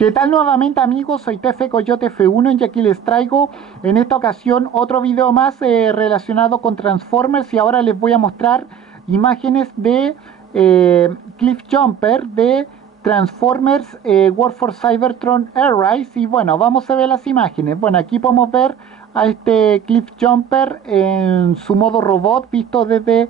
¿Qué tal nuevamente amigos? Soy TF Coyote F1 y aquí les traigo en esta ocasión otro video más eh, relacionado con Transformers y ahora les voy a mostrar imágenes de eh, Cliff Jumper de Transformers eh, War for Cybertron Air Rise y bueno, vamos a ver las imágenes. Bueno, aquí podemos ver a este Cliff Jumper en su modo robot visto desde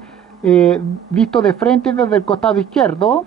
visto de frente desde el costado izquierdo.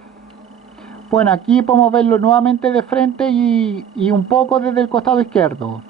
Bueno, aquí podemos verlo nuevamente de frente y, un poco desde el costado izquierdo.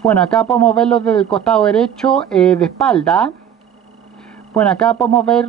Bueno, acá podemos verlo desde el costado derecho eh, de espalda. Bueno, acá podemos ver,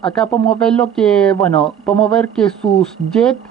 acá podemos verlo que, bueno, podemos ver que sus jets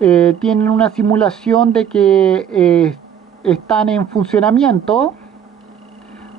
eh, tienen una simulación de que eh, están en funcionamiento.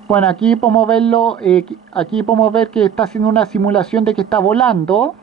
Bueno, aquí podemos verlo, aquí podemos ver que está haciendo una simulación de que está volando.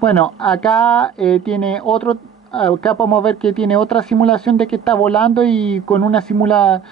Bueno, acá eh, tiene otro, acá podemos ver que tiene otra simulación de que está volando y con una simula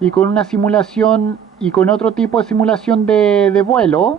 y con una simulación y con otro tipo de simulación de, vuelo.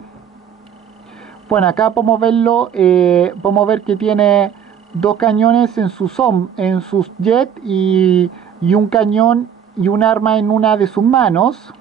Bueno, acá podemos verlo, eh, podemos ver que tiene dos cañones en sus en sus jet y, y un cañón y un arma en una de sus manos.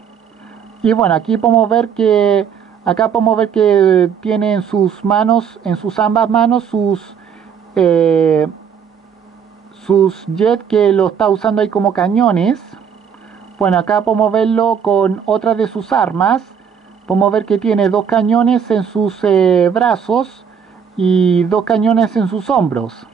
Y bueno, aquí podemos ver que Acá podemos ver que tiene en sus manos, en sus ambas manos, sus, eh, sus jet que lo está usando ahí como cañones. Bueno, acá podemos verlo con otra de sus armas. Podemos ver que tiene dos cañones en sus eh, brazos y dos cañones en sus hombros.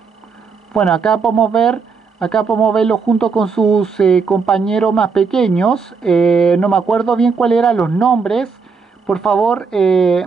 Bueno, acá podemos ver, acá podemos verlo junto con sus eh, compañeros más pequeños. no me acuerdo bien cuáles eran los nombres por favor, eh,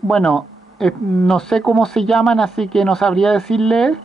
bueno, eh, no sé cómo se llaman, así que no sabría decirle.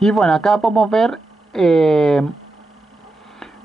Y bueno, acá podemos ver, eh,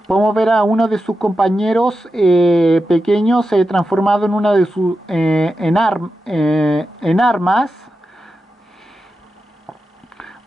podemos ver a uno de sus compañeros pequeños transformado en una de sus en, en armas.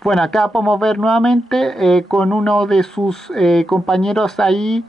Bueno, acá podemos ver nuevamente con uno de sus compañeros ahí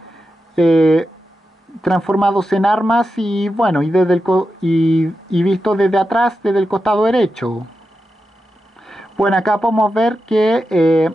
transformados en armas y bueno, y, desde el y, visto desde atrás, desde el costado derecho. Bueno, acá podemos ver que eh,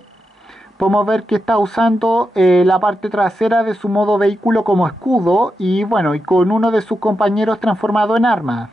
podemos ver que está usando eh, la parte trasera de su modo vehículo como escudo y bueno, y con uno de sus compañeros transformado en arma.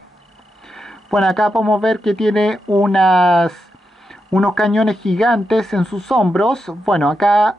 Bueno, acá podemos ver que tiene unas, unos cañones gigantes en sus hombros. Bueno, acá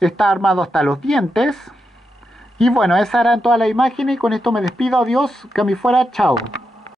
está armado hasta los dientes. Y bueno, esa era toda la imagen y con esto me despido. Adiós, que a fuera, chao.